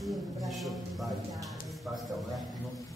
Sì, un brano Vai, musicale.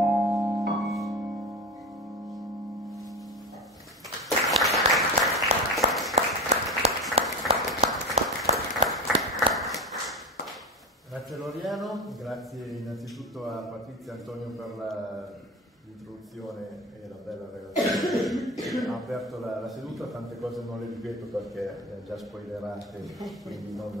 Grazie Loriano, grazie innanzitutto a Patrizia e Antonio per l'introduzione e la bella relazione. Ha aperto la, la seduta, tante cose non le ripeto perché già spoilerate, quindi non,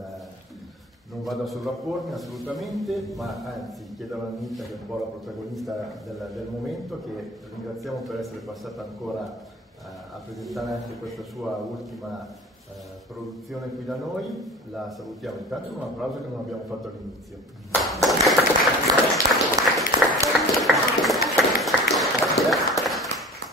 non vado a sovrappormi assolutamente, ma anzi chiedo a Anita che è un po' la protagonista del, del momento, che ringraziamo per essere passata ancora eh, a presentare anche questa sua ultima eh, produzione qui da noi. La salutiamo intanto con un applauso che non abbiamo fatto all'inizio.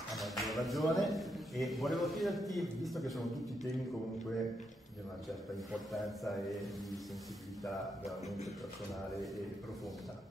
Ha maggior ragione e volevo chiederti, visto che sono tutti temi comunque di una certa importanza e di sensibilità veramente personale e profonda,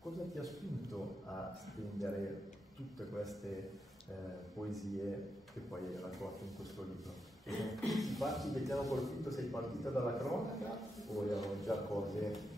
cosa ti ha spinto a stendere tutte queste eh, poesie che poi hai raccolto in questo libro? I fatti che ti hanno colpito sei partita dalla cronaca o erano già cose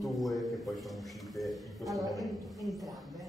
tue che poi sono uscite in questo Allora, momento? en- entrambe,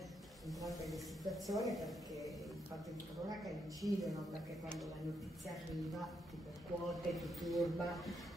entrambe le situazioni perché il fatto di cronaca incidono perché quando la notizia arriva ti percuote, ti turba,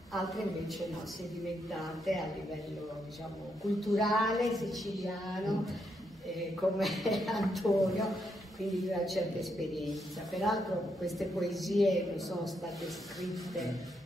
altre invece no, sedimentate a livello diciamo culturale, siciliano, eh, come Antonio, quindi di una certa esperienza. Peraltro queste poesie non sono state scritte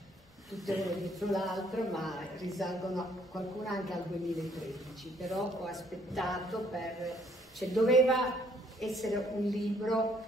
tutte una dietro l'altra, ma risalgono qualcuna anche al 2013, però ho aspettato per... cioè doveva essere un libro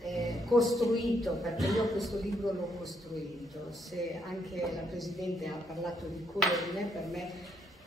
eh, costruito, perché io questo libro l'ho costruito, se anche la Presidente ha parlato di colonne, per me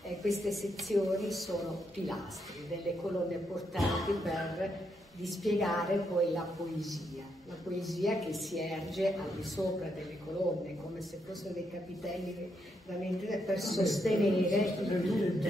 eh, queste sezioni sono pilastri, delle colonne portanti per dispiegare poi la poesia, la poesia che si erge al di sopra delle colonne, come se fossero dei capitelli veramente per sostenere il tutto,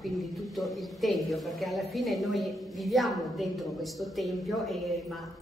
quindi tutto il tempio, perché alla fine noi viviamo dentro questo tempio, e- ma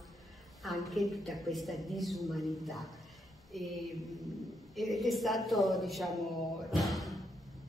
anche tutta questa disumanità. E- ed è stato, diciamo,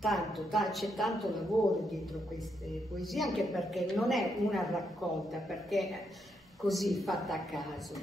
tanto, ta- c'è tanto lavoro dietro queste poesie, anche perché non è una raccolta, perché così fatta a caso,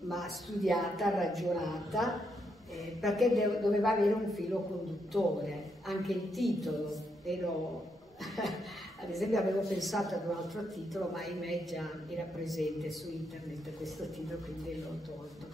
ma studiata, ragionata, eh, perché de- doveva avere un filo conduttore, anche il titolo, ero ad esempio avevo pensato ad un altro titolo, ma ahimè già era presente su internet questo titolo, quindi l'ho tolto.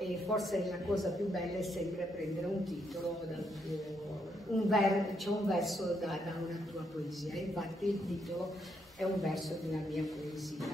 E forse la cosa più bella è sempre prendere un titolo, dal tuo- un c'è un verso da, da una tua poesia, infatti il titolo è un verso di una mia poesia.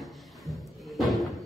E,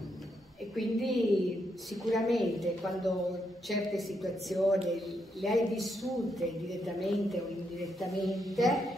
e quindi sicuramente quando certe situazioni le hai vissute direttamente o indirettamente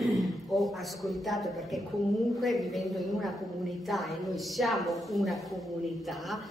o ascoltato perché comunque vivendo in una comunità e noi siamo una comunità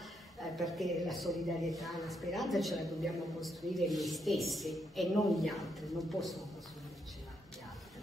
eh, perché la solidarietà, la speranza ce la dobbiamo costruire noi stessi e non gli altri, non possono costruircela gli altri.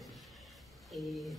E,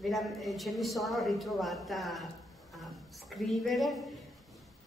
eh, ce mi sono ritrovata a scrivere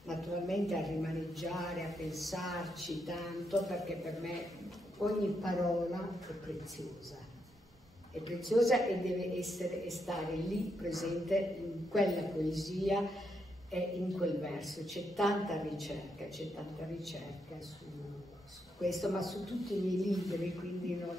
naturalmente a rimaneggiare, a pensarci tanto, perché per me ogni parola è preziosa. È preziosa e deve essere e stare lì presente in quella poesia e in quel verso. C'è tanta ricerca, c'è tanta ricerca su, su, questo, ma su tutti i miei libri, quindi non...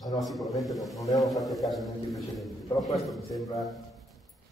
Ah no, sicuramente non, non erano fatti a caso negli precedenti, però questo mi sembra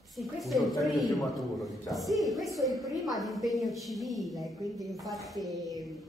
sì, questo è il primo. maturo, diciamo. Sì, questo è il primo ad impegno civile, quindi infatti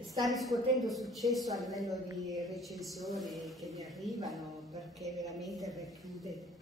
sta riscuotendo successo a livello di recensioni che mi arrivano perché veramente racchiude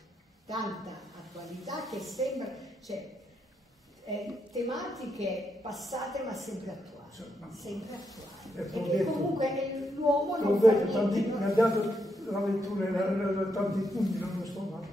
tanta attualità che sembra, cioè eh, tematiche passate ma sempre attuali, sempre attuali. Perché comunque l'uomo non fa niente. Mi ha dato la lettura e tanti punti non lo sto male.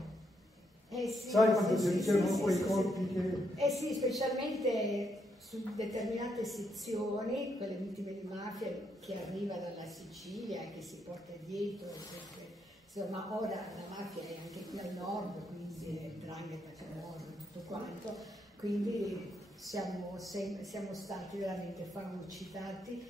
Eh sì, Sai quando sì, si ricevono sì, quei colpi che... Eh sì, specialmente su determinate sezioni, quelle vittime di mafia che arriva dalla Sicilia, che si porta dietro, perché, insomma ora la mafia è anche qui al nord, quindi è drangheta, camorra, tutto quanto, quindi siamo, siamo stati veramente fagocitati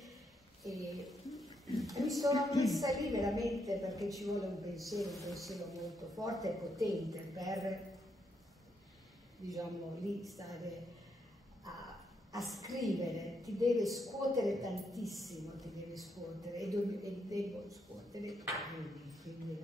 e mi sono messa lì veramente perché ci vuole un pensiero, un pensiero molto forte e potente per, diciamo, lì stare a, a scrivere, ti deve scuotere tantissimo, ti deve scuotere e, do, e devo scuotere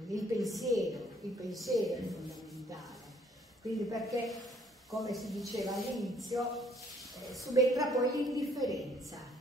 il pensiero, il pensiero è fondamentale. Quindi perché, come si diceva all'inizio, eh, subentra poi l'indifferenza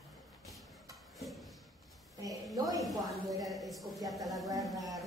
eh, noi quando era scoppiata la guerra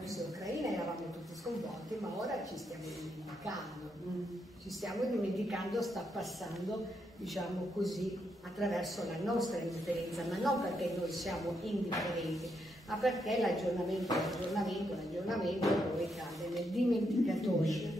Russia-Ucraina eravamo tutti sconvolti, ma ora ci stiamo dimenticando, mm. ci stiamo dimenticando, sta passando, diciamo così, attraverso la nostra indifferenza, ma non perché noi siamo indifferenti, ma perché l'aggiornamento, l'aggiornamento, l'aggiornamento poi cade nel dimenticatoio.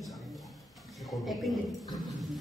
E quindi,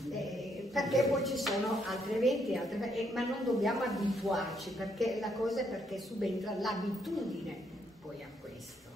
eh, perché poi ci sono altri eventi, altre, eh, ma non dobbiamo abituarci, perché la cosa è perché subentra l'abitudine poi a questo.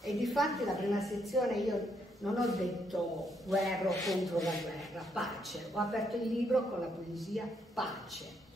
E di fatti la prima sezione io non ho detto guerra contro la guerra, pace, ho aperto il libro con la poesia pace.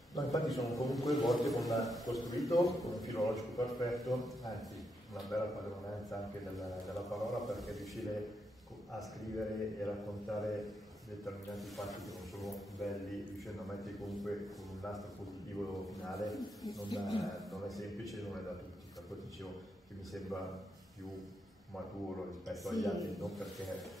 No, infatti sono comunque volte con la, costruito con un filologico perfetto, anzi una bella padronanza anche della, della parola perché riuscire a scrivere e raccontare determinati fatti che non sono belli, riuscendo a mettere comunque con un nastro positivo finale, non è, non è semplice non è da tutti. Per questo dicevo che mi sembra più maturo rispetto sì. agli altri, non perché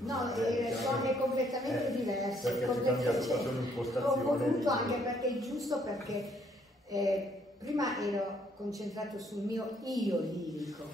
No, è, è completamente eh, diverso. Perché si cambia proprio l'impostazione. Ho voluto anche perché è giusto perché eh, prima ero concentrato sul mio io lirico,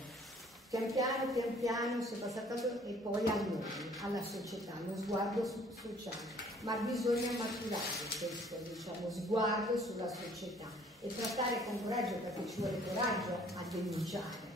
Pian piano, pian piano si è passato e poi a noi, alla società, lo sguardo sociale. Ma bisogna maturare questo diciamo, sguardo sulla società e trattare con coraggio, perché ci vuole coraggio a denunciare,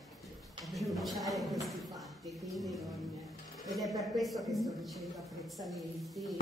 a denunciare questi fatti. Non, ed è per questo che sto ricevendo apprezzamenti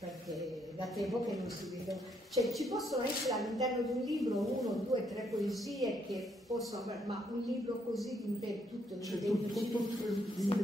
perché da tempo che non si vedono, cioè ci possono essere all'interno di un libro uno, due, tre poesie che possono avere, ma un libro così di intero, tutto di C'è tutto, tutto, tutto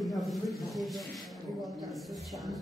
rivolto al sociale.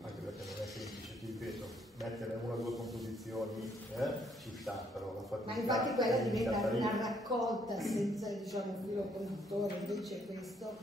Anche perché non è semplice, ti ripeto, mettere una o due composizioni eh, ci sta, però la fatica Ma infatti quella diventa una raccolta senza diciamo filo conduttore, invece questo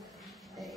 è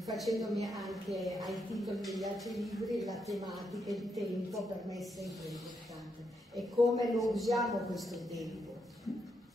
facendomi anche ai titoli degli altri libri la tematica, il tempo per me è sempre importante. E come lo usiamo questo tempo,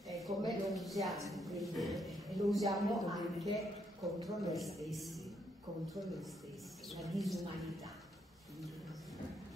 e come lo usiamo, quindi, e lo usiamo anche contro noi stessi, contro noi stessi, la disumanità.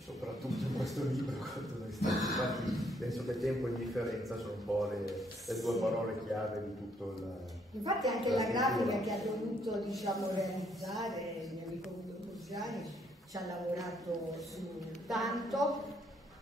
Soprattutto in questo libro contro noi stessi, penso che tempo e indifferenza sono un po' le, le due parole chiave di tutto il Infatti anche la grafica che ha dovuto diciamo, realizzare il mio amico Guido Poggiani ci ha lavorato su tanto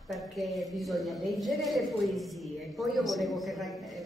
perché bisogna leggere le poesie, poi io volevo che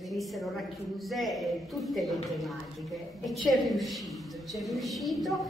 venissero racchiuse eh, tutte le tematiche. E c'è riuscito, c'è riuscito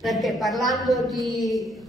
perché parlando di,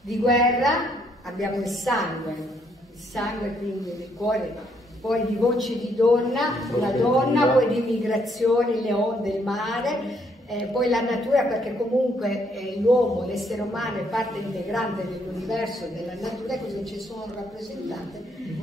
di guerra abbiamo il sangue, sangue quindi nel cuore, poi di voci di donna, la donna, poi di migrazioni, le onde, il mare, eh, poi la natura perché comunque eh, l'uomo, l'essere umano è parte integrante dell'universo della natura, così ci sono rappresentate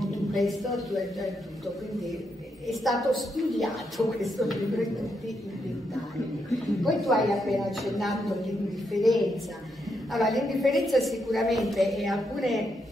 in questo è tutto, quindi è stato studiato questo libro in tutti i dettagli. Poi tu hai appena accennato l'indifferenza, allora l'indifferenza sicuramente e alcune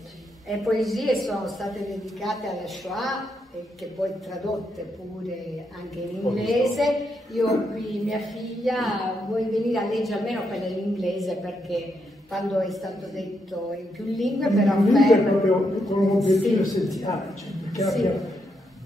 eh, poesie sono state dedicate alla Shoah che poi tradotte pure anche in inglese. Io ho qui mia figlia, vuoi venire a leggere almeno quella in inglese perché quando è stato detto in più lingue, in però per... proprio con un obiettivo sì. essenziale, cioè perché sì. abbia...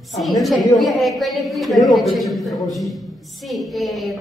Sì, ah, cioè, qui, eh, quelle qui io l'ho percepita così. Sì, e,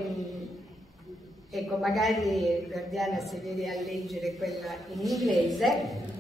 ecco, magari Verdiana se viene a leggere quella in inglese,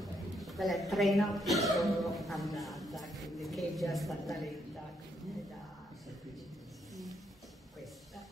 quella è treno solo andare che è già stata letta da questa.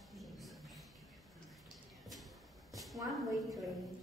One way train.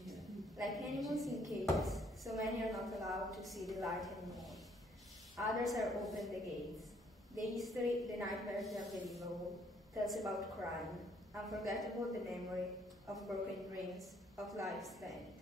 Like animals in cages, so many are not allowed to see the light anymore. Others are open the gates. The history, the nightmares, the unbelievable, tells about crime, unforgettable the memory of broken dreams, of life spent.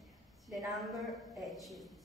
The number etched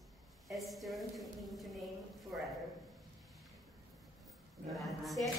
has turned into name forever. Grazie.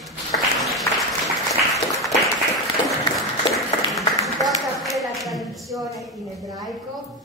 Porta pure la tradizione in ebraico,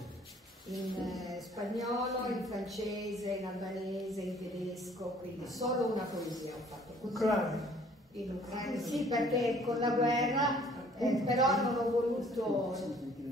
in eh, spagnolo, in francese, in albanese, in tedesco, quindi solo una poesia ho fatto. Ucraina. In Ucraina, sì, perché con la guerra, eh, però non ho voluto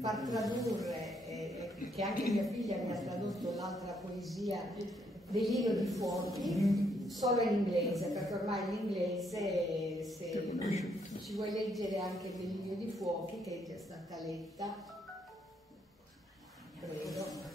far tradurre, che anche mia figlia mi ha tradotto l'altra poesia Delirio di fuochi solo in inglese, perché ormai l'inglese, se ci vuoi leggere anche Delirio di fuochi, che è già stata letta, prego.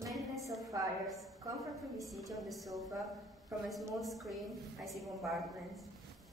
Madness of fires, comfort from the city on the sofa, from a small screen I see bombardments.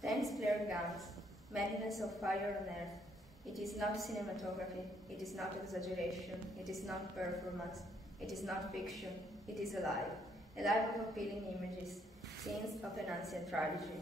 Ten flared guns, madness of fire on earth, It is not cinematography, it is not exaggeration, it is not performance, it is not fiction, it is alive. Alive of appealing images, scenes of an ancient tragedy,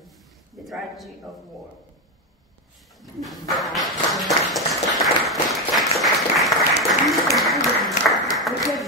the tragedy of war. Mi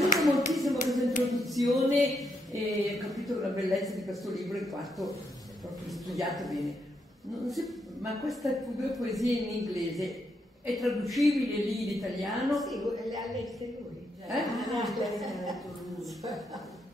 è moltissimo questa introduzione e ho capito la bellezza di questo libro in quanto è proprio studiato bene. Si, ma queste due poesie in inglese è traducibile lì in italiano? Sì, le ha lette lui. Eh?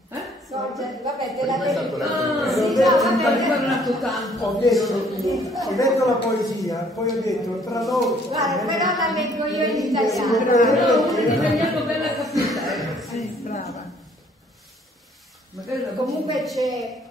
Ah, eh? So, cioè, vabbè, te l'ha detto. Ah, sì, no, vabbè, parlato tanto. Ho detto, ho detto la poesia, poi ho detto tradotto. Guarda, però la leggo io in italiano. No, una in italiano bella capita, eh. Sì, brava. Magari Comunque c'è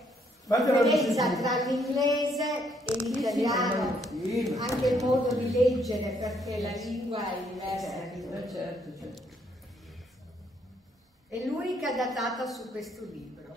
differenza tra l'inglese e l'italiano, anche il modo di leggere perché la lingua è diversa. Certo, certo, certo. È l'unica datata su questo libro,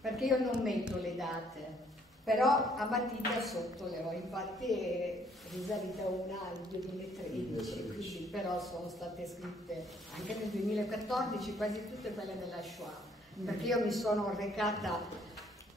perché io non metto le date, però a matita sotto le ho, infatti è risalita una al 2013, quindi però sono state scritte anche nel 2014 quasi tutte quelle della Shoah. Perché io mi sono recata,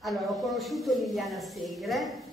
allora ho conosciuto Liliana Segre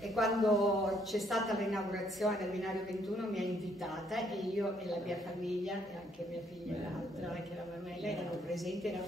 e quando c'è stata l'inaugurazione del binario 21 mi ha invitata e io e la mia famiglia e anche mia figlia e l'altra che era mamma lei erano presenti erano,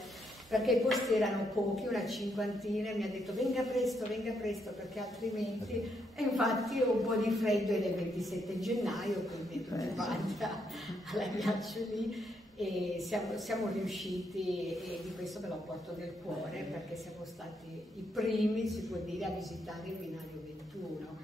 perché i posti erano pochi, una cinquantina e mi ha detto venga presto, venga presto perché altrimenti e infatti ho un po' di freddo ed è il 27 gennaio quindi vada alla ghiaccio lì e siamo, siamo, riusciti e di questo me lo porto nel cuore perché siamo stati i primi, si può dire, a visitare il binario 21.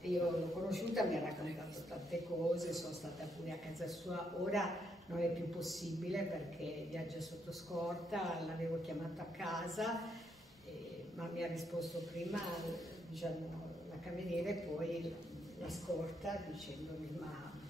Io l'ho conosciuta, mi ha raccontato tante cose, sono stata pure a casa sua, ora non è più possibile perché viaggia sotto scorta, l'avevo chiamato a casa, eh, ma mi ha risposto prima diciamo, la cameriera e poi la scorta dicendomi ma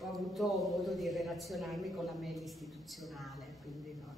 ho avuto modo di relazionarmi con la mail istituzionale, quindi non,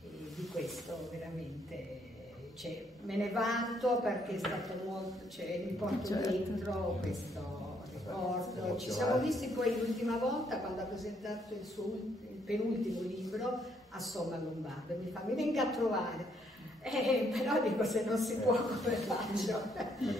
di questo veramente cioè, me ne vanto perché è stato molto, cioè, mi porto certo. dentro questo ricordo. Ci siamo visti poi l'ultima volta quando ha presentato il suo il penultimo libro a Somma Lombardo, mi fa mi venga a trovare. Eh, però dico se non si può come faccio?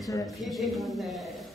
Certo. non,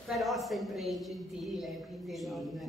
però sempre gentile, quindi sì, non...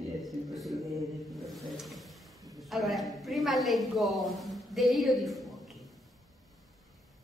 Allora, prima leggo Delirio di fuochi.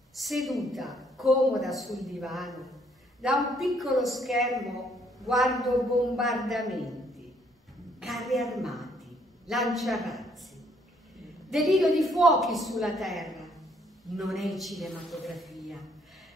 Seduta, comoda sul divano, da un piccolo schermo guardo bombardamenti, carri armati, lanciarazzi, delirio di fuochi sulla terra. Non è cinematografia,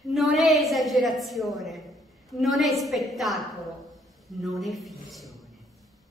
non è esagerazione, non è spettacolo, non è finzione,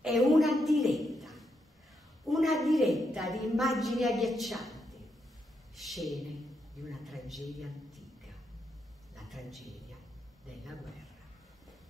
è una diretta, una diretta di immagini agghiaccianti, scene di una tragedia antica, la tragedia della guerra.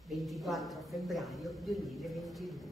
24 febbraio 2022.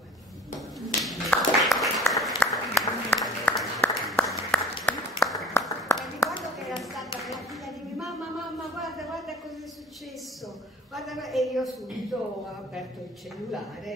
ricordo che era stata la figlia di mia mamma, mamma, guarda, guarda cosa è successo guarda, e io subito ho aperto il cellulare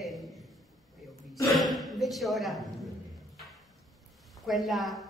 e ho visto. Invece ora quella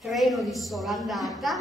treno di sola andata,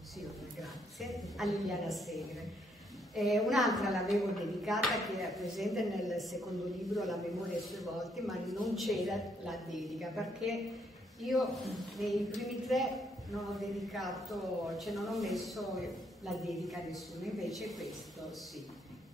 sì, grazie, a Liliana Segre. E un'altra l'avevo dedicata che è presente nel secondo libro La memoria ai suoi volti, ma non c'era la dedica perché io nei primi tre non ho dedicato, cioè non ho messo la dedica a nessuno, invece questo sì,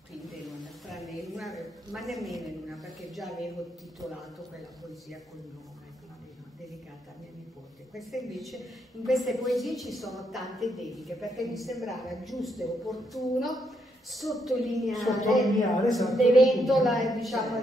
quindi non tranne una, ma nemmeno in una, perché già avevo titolato quella poesia col nome, quindi no, dedicata a mia nipote. Queste invece, in queste poesie ci sono tante dediche, perché mi sembrava giusto e opportuno sottolineare, sottolineare esatto, l'evento, la, diciamo,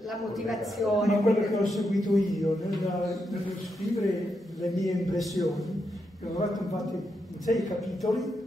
la motivazione. Ma quello che ho seguito io nel, nello scrivere le mie impressioni, che ho fatto infatti in sei capitoli,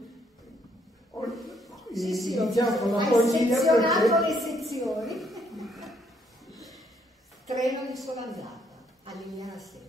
sì, sì, iniziamo con la poesia sezionato perché... le sezioni. Treno di sola andata a Lignana Secre.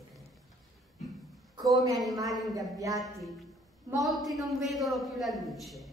Come animali ingabbiati, molti non vedono più la luce,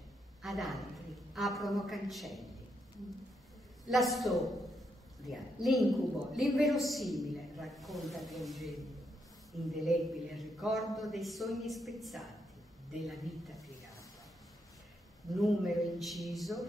ad altri aprono cancelli. La storia, l'incubo, l'inverosimile ricordo dei sogni spezzati, della vita numero inciso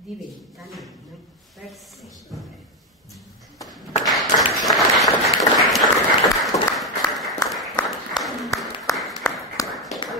diventa nome per sempre.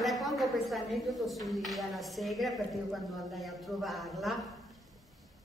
racconto questo aneddoto su Liliana Segra perché io quando andai a trovarla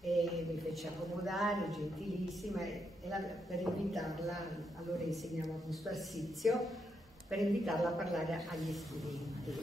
e mi fece accomodare, gentilissima, e, e la, per invitarla, allora insegnavo a Busto Arsizio, per invitarla a parlare agli studenti.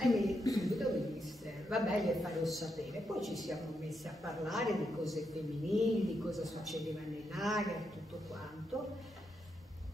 E mi, subito mi disse, vabbè, le farò sapere. Poi ci siamo messi a parlare di cose femminili, di cosa succedeva nell'aria, tutto quanto.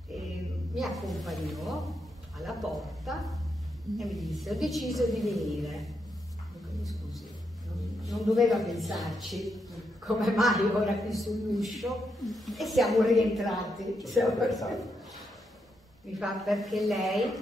E mi accompagnò alla porta e mi disse, ho deciso di venire. Mi scusi, non, non doveva pensarci, come mai ora qui sull'uscio, e siamo rientrati. Siamo mi fa perché lei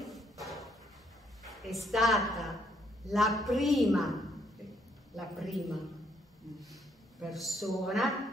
è stata la prima, la prima persona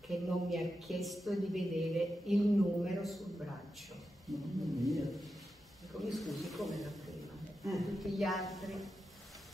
che non mi ha chiesto di vedere il numero sul braccio. Dico, mi scusi, come la prima? Eh. Tutti gli altri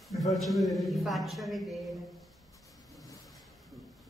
mi faccio vedere. Mi faccio vedere.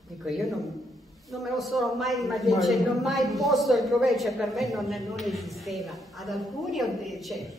Dico, io non, non me lo sono mai immaginato, cioè, non ho mai posto il problema, cioè per me non, non esisteva. Ad alcuni cioè,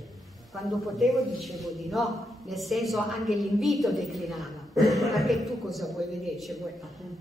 quando potevo dicevo di no, nel senso anche l'invito declinava, perché tu cosa vuoi vedere? Cioè, vuoi,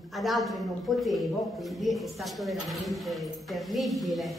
ad altri non potevo, quindi è stato veramente terribile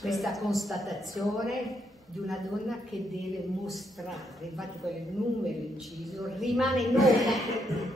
questa constatazione di una donna che deve mostrare, infatti quel numero inciso rimane nome,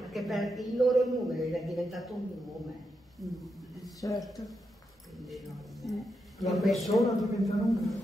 perché per il loro numero era diventato un nome. Certo. Quindi no. Eh. La persona diventa numero.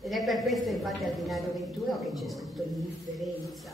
Ed è per questo infatti al binario 21 che c'è scritto indifferenza.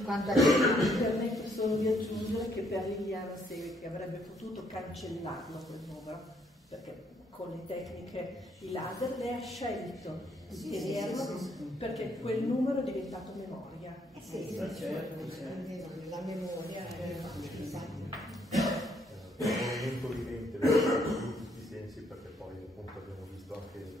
Quanto a me. Permetto solo di aggiungere che per Liliana Segri avrebbe potuto cancellarlo quel numero, perché con le tecniche di laser lei ha scelto di Sì, tenerlo sì, sì, sì. perché quel numero è diventato memoria. Eh sì, Sì, certo, certo. la memoria eh, esatto. È un momento vivente in tutti i sensi perché poi appunto abbiamo visto anche il,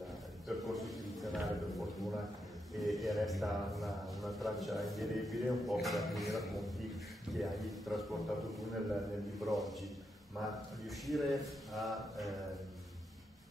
il percorso istituzionale per fortuna e, e resta una, una traccia indelebile un po' per alcuni racconti che hai trasportato tu nel, nel libro oggi, ma riuscire a ehm,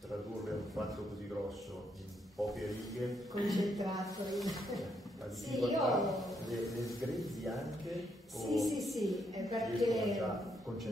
tradurre un fatto così grosso in poche righe concentrato in... Sì, io- le, le sgrezzi anche? Sì, sì, sì, è perché...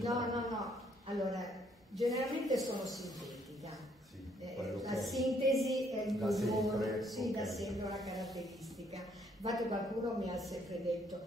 No, no, no, allora, generalmente sono sintetica. Sì, Eh, la sintesi è il Da mio sempre, sì, da ok. sempre una caratteristica. Infatti qualcuno mi ha sempre detto,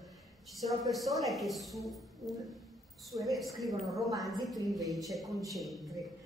ci sono persone che su, un- su- scrivono romanzi, tu invece concentri.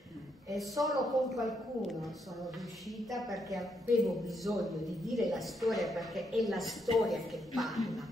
E solo con qualcuno sono riuscita perché avevo bisogno di dire la storia perché è la storia che parla.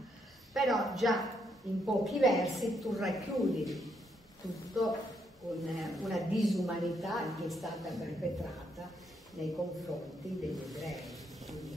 Però già in pochi versi tu racchiudi tutto con eh, una disumanità che è stata perpetrata nei confronti degli ebrei.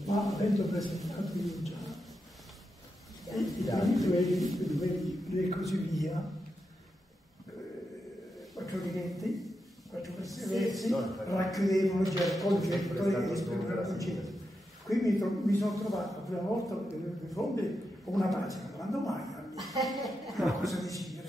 Ma avendo presentato io già i libri e così via, eh, quattro rivetti, quattro versi, Sì. versi No, infatti. racchiudevano già stato e. Qui mi, tro- mi sono trovato la prima volta di fronte a una pagina, quando mai una cosa di simile.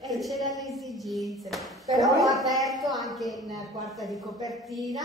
Eh, c'erano esigenze, però Poi- ho aperto anche in quarta di copertina,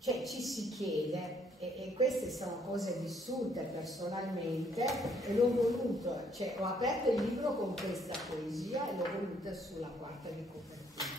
cioè ci si chiede, e, e queste sono cose vissute personalmente, e l'ho voluto, cioè ho aperto il libro con questa poesia e l'ho voluta sulla quarta di copertina.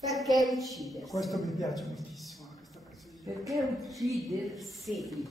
Perché uccidersi? Questo mi piace moltissimo, questa. Perché uccidersi?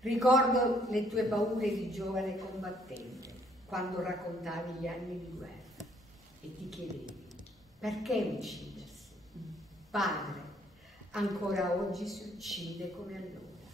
Ricordo le tue paure di giovane combattente, quando raccontavi gli anni di guerra e ti chiedevi perché uccidersi? Padre, ancora oggi si uccide come allora.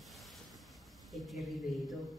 E ti rivedo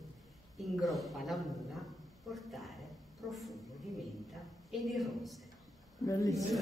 in groppa la mula portare profumo di menta e di rose. Melissa.